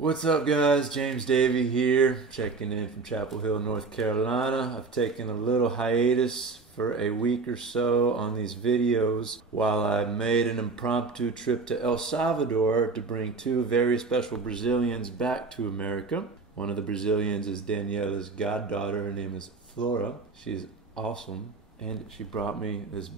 What's up, guys? James Davy here, checking in from Chapel Hill, North Carolina. I've taken a little hiatus for a week or so on these videos while I made an impromptu trip to El Salvador to bring two very special Brazilians back to America. One of the Brazilians is Daniela's goddaughter. Her name is Flora. She's awesome. And she brought me this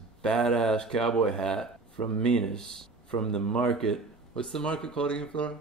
badass cowboy hat from Minas, from the market. What's the market called again, Flora?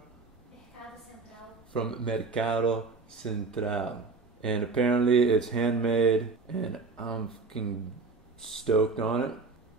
From Mercado Central. And apparently it's handmade and I'm fucking stoked on it.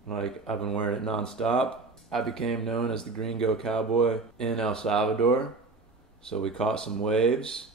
Like I've been wearing it nonstop. I became known as the Gringo Cowboy in El Salvador. So we caught some waves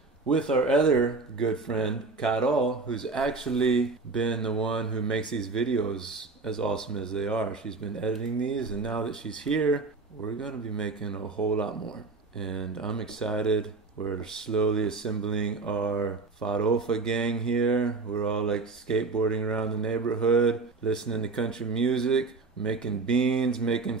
with our other good friend Carol, who's actually been the one who makes these videos as awesome as they are. She's been editing these and now that she's here, we're gonna be making a whole lot more and I'm excited. We're slowly assembling our Farofa gang here. We're all like skateboarding around the neighborhood, listening to country music, making beans, making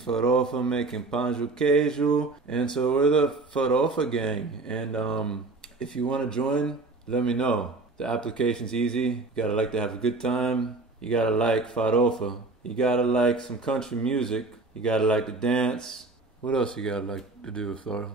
farofa, making pão de queijo. And so we're the Farofa gang. And um, if you want to join, let me know. The application's easy. You gotta like to have a good time. You gotta like Farofa. You gotta like some country music. You gotta like to dance. What else you gotta like to do, Flora? Um,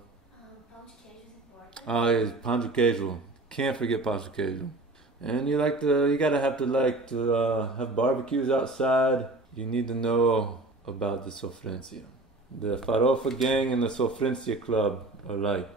pão de queijo is important. Oh, yeah, pancho. Can't forget pancho. And you like to, you gotta have to like to uh, have barbecues outside. You need to know about the Sofrencia. The Farofa gang and the Sofrencia club are like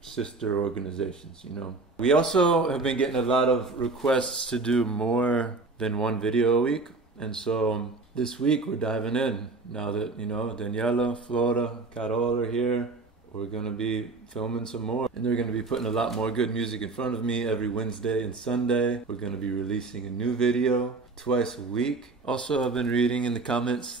sister organizations, you know. We also have been getting a lot of requests to do more than one video a week. And so um, this week we're diving in. Now that, you know, Daniela, Flora, Carol are here, we're going to be filming some more. And they're going to be putting a lot more good music in front of me every Wednesday and Sunday. We're going to be releasing a new video twice a week. Also, I've been reading in the comments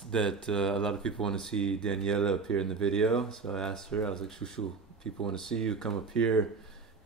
that uh, a lot of people want to see Daniela appear in the video. So I asked her, I was like, Shushu, people want to see you, come up here.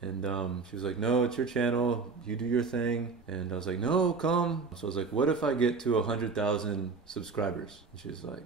And um, she was like, No, it's your channel. You do your thing. And I was like, No, come. So I was like, What if I get to 100,000 subscribers? And she was like.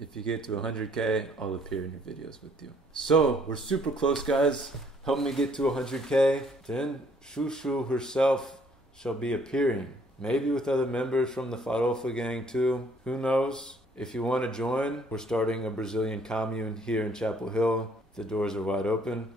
If you get to 100K, I'll appear in your videos with you. So we're super close, guys. Help me get to 100K. Then Shushu herself shall be appearing. Maybe with other members from the Farofa gang too. Who knows? If you want to join, we're starting a Brazilian commune here in Chapel Hill. The doors are wide open.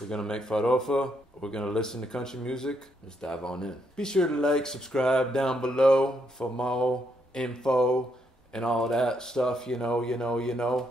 We're gonna make farofa. We're gonna listen to country music. Let's dive on in. Be sure to like, subscribe down below for more info and all that stuff. You know, you know, you know.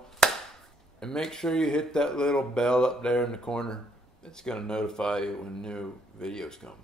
And make sure you hit that little bell up there in the corner. It's gonna notify you when new videos come.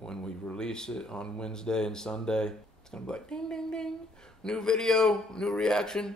When we release it on Wednesday and Sunday, it's gonna be like ding, ding, ding. New video, new reaction,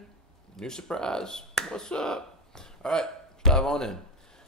new surprise. What's up? All right, dive on in.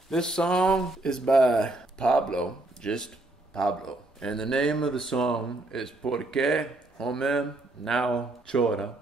This song is by Pablo, just Pablo. And the name of the song is Porque Homem Não Chora.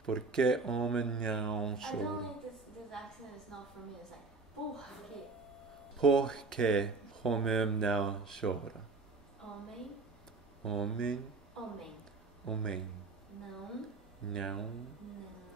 Não. Porque Homem Não I Chora. que Porque Homem Não Chora. homem, Homem, homem. homem, Não, não, não.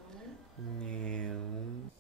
não.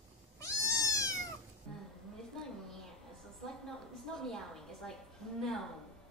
It's not meow. It's, it's like no, it's not meowing. It's like no.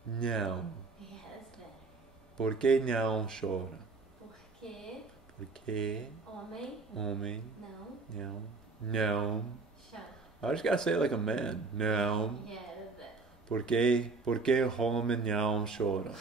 Não. Yeah, that's better. Porque não chora? Porque homem homem não não, não. I just gotta say it like a man. Não. Yeah, that's better. Porque, porque homem não chora?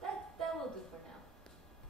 That that will do for now.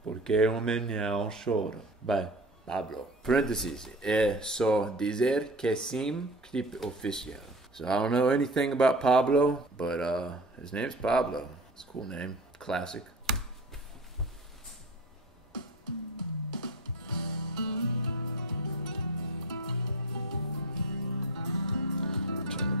Porque homem não chora? Vai, Pablo. Parentheses. É só dizer que sim, clip oficial. So I don't know anything about Pablo, but uh, his name's Pablo. It's a cool name. Classic.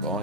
Up.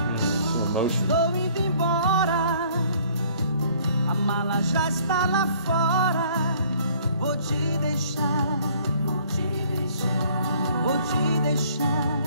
Mm, some emotion. Estou indo embora, a mala já está lá fora. Vou te deixar, vou te deixar, vou te deixar.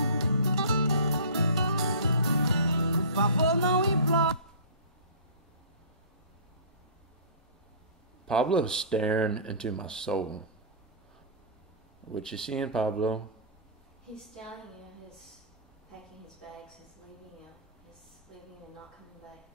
Por favor, não implore. Pablo's staring into my soul. What you seeing, Pablo? He's telling you he's packing his bags, he's leaving you. He's leaving you and not coming back.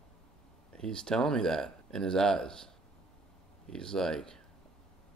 He's telling me that in his eyes. He's like,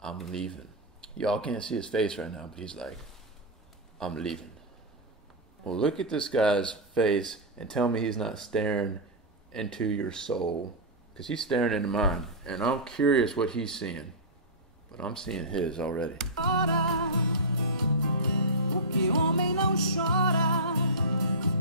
I'm leaving. Y'all can't see his face right now, but he's like, I'm leaving. Well, look at this guy's face and tell me he's not staring into your soul. Because he's staring into mine. And I'm curious what he's seeing. But I'm seeing his already. Chora, o que homem não chora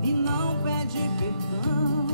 não pede perdão,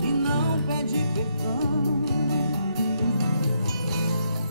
não pede perdão.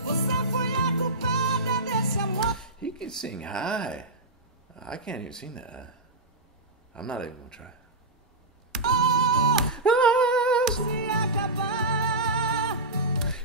Você foi a culpada desse amor. He can sing high. I can't even sing that. I'm not even gonna try.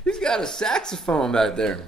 He's got a saxophone back there.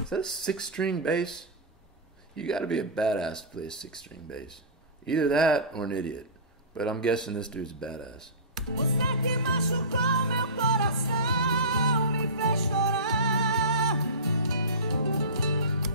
Is that a six string bass? You gotta be a badass to play a six string bass. Either that or an idiot. But I'm guessing this dude's a badass.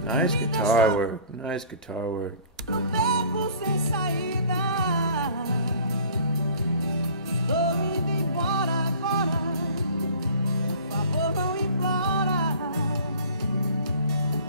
Nice guitar work. Nice guitar work. No beco sem saída. Estou indo embora agora. Por favor, não implora.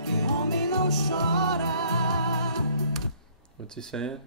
Que homem não chora. What's he saying?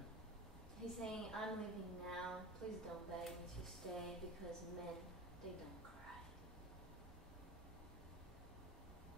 He's saying, I'm leaving now. Please don't beg me to stay because men, they don't cry.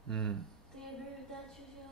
Hmm. Do you agree with that, Juju? I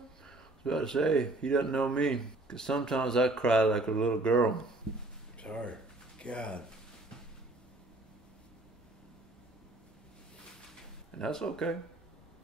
was about to say, he doesn't know me. Because sometimes I cry like a little girl. Sorry. God. And that's okay.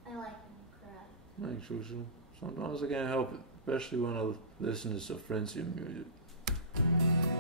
I like when you cry. Thanks, Susan. Sometimes I can't help it. Especially when I listen to Sofrencia music.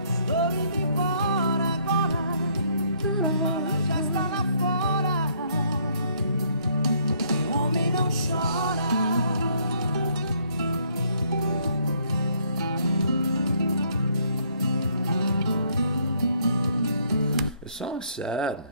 Estou indo embora agora. Já song's sad.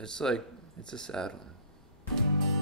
It's like, it's a sad one.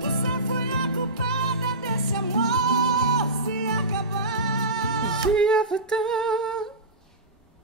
Você foi a culpada desse amor se acabar. See if it done.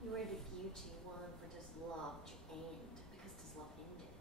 You were the guilty one for this love to end because this love ended.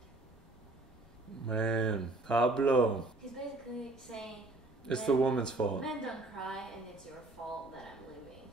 Man, Pablo. He's basically saying, It's the woman's fault. men don't cry and it's your fault that I'm leaving.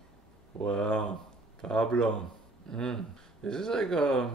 Wow. Pablo. Mm. This is like a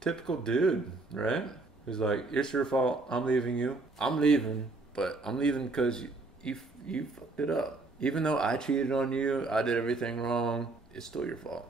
typical dude, right? Who's like, it's your fault. I'm leaving you. I'm leaving, but I'm leaving because you, you, you fucked it up. Even though I cheated on you, I did everything wrong, it's still your fault.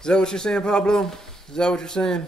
Is that what you're saying, Pablo? Is that what you're saying?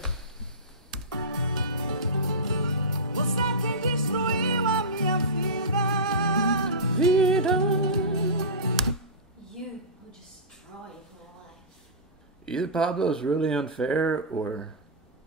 Either Pablo's really unfair or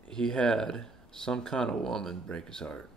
he had some kind of woman break his heart.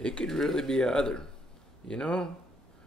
It could really be either. You know,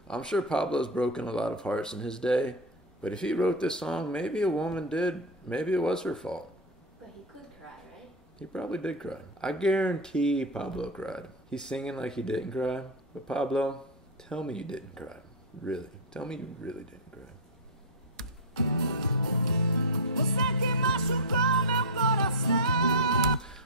I'm sure Pablo's broken a lot of hearts in his day, but if he wrote this song, maybe a woman did. Maybe it was her fault. But he could cry, right? He probably did cry. I guarantee Pablo cried. He's singing like he didn't cry, but Pablo, tell me you didn't cry. Really. Tell me you really didn't cry.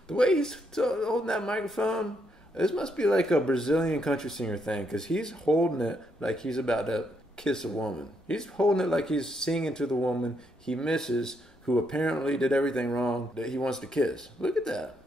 The way he's holding that microphone, this must be like a Brazilian country singer thing, because he's holding it like he's about to kiss a woman. He's holding it like he's singing to the woman he misses, who apparently did everything wrong that he wants to kiss. Look at that.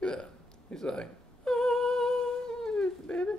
Look at that. He's like, oh, baby.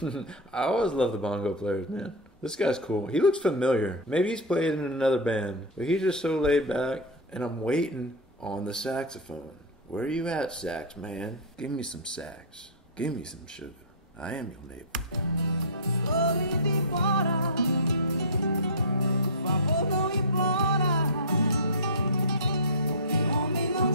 I always love the bongo players, man. This guy's cool. He looks familiar. Maybe he's played in another band, but he's just so laid back. And I'm waiting on the saxophone. Where are you at, sax man? Give me some sax. Give me some sugar. I am your neighbor.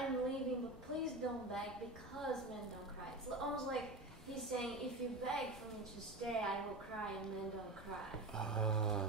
Embora. Por favor, não implora. like because men don't cry. It's almost like he's saying, if you beg for me to stay, I will cry, and men don't cry. Ah,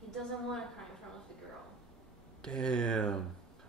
He doesn't want to cry in front of the girl. damn.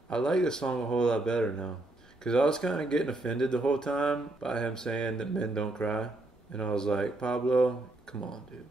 I like the song a whole lot better now. Because I was kind of getting offended the whole time by him saying that men don't cry. And I was like, Pablo, come on, dude.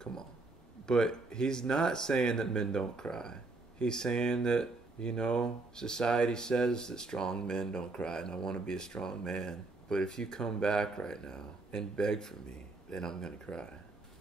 Come on. But he's not saying that men don't cry. He's saying that, you know, society says that strong men don't cry, and I want to be a strong man. But if you come back right now and beg for me, then I'm going to cry.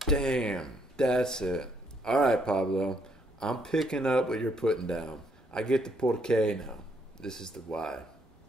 Damn, that's it. All right, Pablo. I'm picking up what you're putting down. I get the porqué now. This is the why.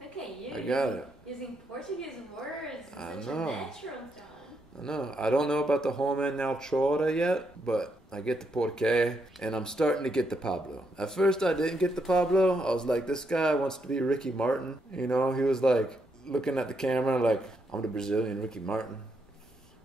Okay, you. I got it. Using Portuguese words I such know. natural tone. I know. I don't know about the Homem Não Chora yet, but I get the Porqué, and I'm starting to get the Pablo. At first, I didn't get the Pablo. I was like, this guy wants to be Ricky Martin. You know, he was like looking at the camera like, I'm the Brazilian Ricky Martin.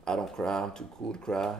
I don't cry. I'm too cool to cry.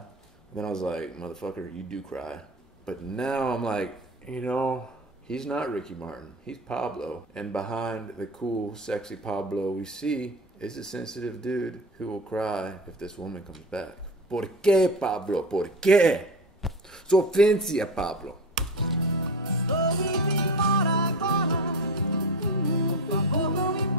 then I was like, motherfucker, you do cry. But now I'm like, you know, he's not Ricky Martin. He's Pablo. And behind the cool, sexy Pablo we see is a sensitive dude who will cry if this woman comes back. ¿Por qué, Pablo? ¿Por qué? Sofrência, Pablo.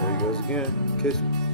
There he goes again. Kiss me.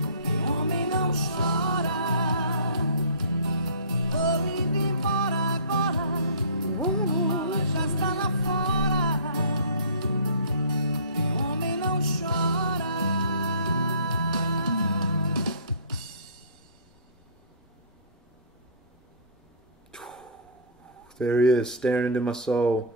There he is, staring into my soul.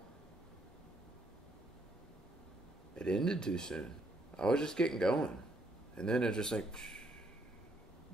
It ended too soon. I was just getting going. And then it just like,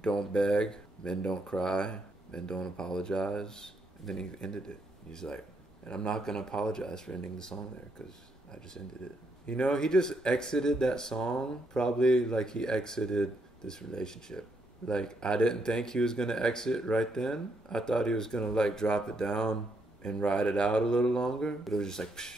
don't beg, men don't cry, men don't apologize. And then he ended it. He's like, and I'm not going to apologize for ending the song there because I just ended it. You know, he just exited that song probably like he exited this relationship. Like, I didn't think he was going to exit right then. I thought he was going to like drop it down and ride it out a little longer. But it was just like, Psh.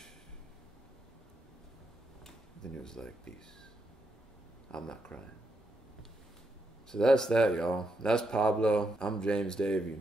then he was like, peace. I'm not crying. So that's that, y'all. That's Pablo. I'm James Davy.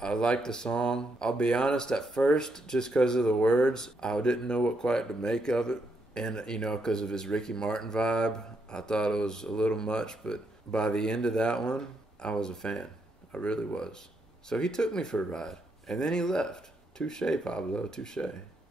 I like the song. I'll be honest, at first, just because of the words, I didn't know what quite to make of it. And, you know, because of his Ricky Martin vibe, I thought it was a little much. But by the end of that one, I was a fan. I really was. So he took me for a ride. And then he left. Touche, Pablo, touche.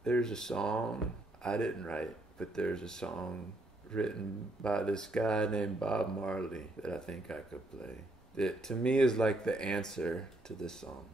There's a song I didn't write, but there's a song written by this guy named Bob Marley that I think I could play. That to me is like the answer to this song.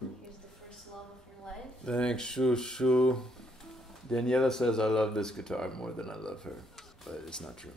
Here's the first love of your life. Thanks, Shoo Shoo. Daniela says I love this guitar more than I love her, but it's not true.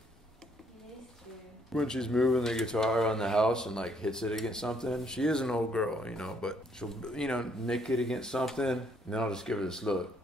When she's moving the guitar on the house and like hits it against something, she is an old girl, you know, but she'll, you know, nick it against something, and then I'll just give her this look.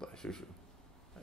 But Shoo Shoo.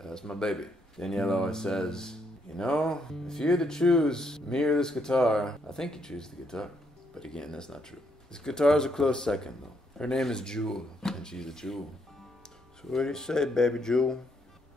That's my baby. Danielle always says, you know, if you had to choose me or this guitar, I think you choose the guitar. But again, that's not true. This guitar is a close second, though. Her name is Jewel, and she's a jewel. So what do you say, baby Jewel?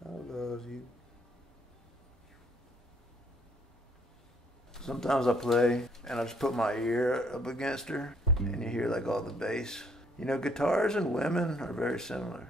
I love you. Sometimes I play and I just put my ear up against her and you hear like all the bass. You know, guitars and women are very similar.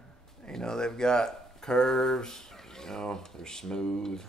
You know, they've got curves, you know, they're smooth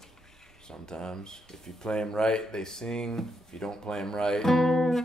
sometimes. If you play them right, they sing. If you don't play them right,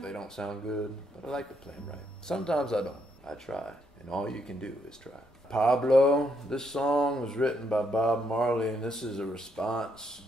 they don't sound good. But I like to play them right. Sometimes I don't. I try. And all you can do is try. Pablo, this song was written by Bob Marley, and this is a response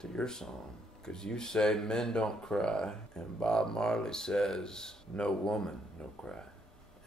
to your song. Because you say men don't cry, and Bob Marley says no woman, no cry.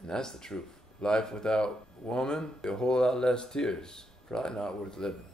And that's the truth. Life without woman, a whole lot less tears. Probably not worth living.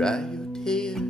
Dry your tears,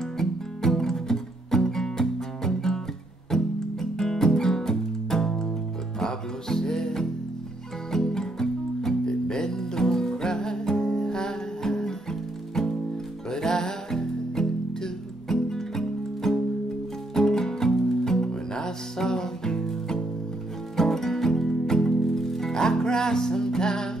I cry sometimes.